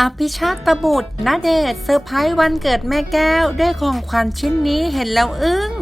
อภิชาตบุตรณเดชเซอร์ไพรส์วันเกิดแม่แก้วด้วยของขวัญชิ้นนี้เห็นแล้วอึ้ง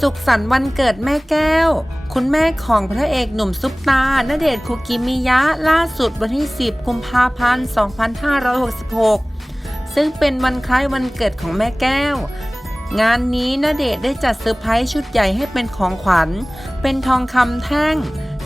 สุขสันต์วันเกิดแม่แก้ว คุณแม่ของพระเอกหนุ่มซุปตาณเดชคุกิมิยะล่าสุดวันที่ 10 กุมภาพันธ์ 2566 ซึ่งเป็นวันคล้ายวันเกิดของแม่แก้ว งานนี้ณเดชได้จัดเซอร์ไพรส์ชุดใหญ่ให้เป็นของขวัญ เป็นทองคำแท่ง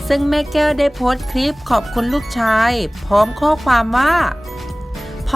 ซึ่งแม่แก้วได้โพสต์คลิปขอบคุณลูกชาย พร้อมข้อความว่า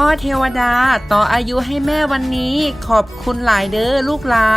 พ่อเทวดาต่ออายุให้แม่วันนี้ ขอบคุณหลายเด้อลูกหลา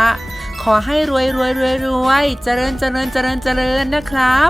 ขอให้รวยรวยรวยรวยเจริญเจริญเจริญเจริญนะครับ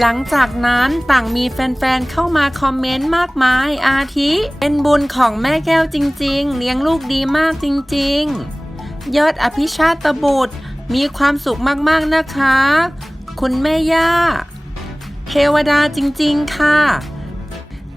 หลังจากนั้นต่างมีแฟนๆเข้ามาคอมเมนต์มากมายอาทิ เป็นบุญของแม่แก้วจริง ๆ เลี้ยงลูกดีมากจริง ๆ ยอดอภิชาตบุตรมีความสุขมากๆนะคะ คุณแม่ย่า เทวดาจริง ๆ ค่ะ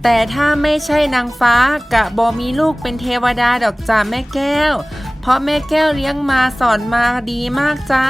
แต่ถ้าไม่ใช่นางฟ้ากะบอมีลูกเป็นเทวดาดอกจ้าแม่แก้ว เพราะแม่แก้วเลี้ยงมาสอนมาดีมากจ้า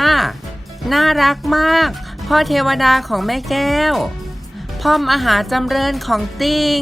น่ารักมาก พ่อเทวดาของแม่แก้ว พ่อมอาหารจำเริญของติง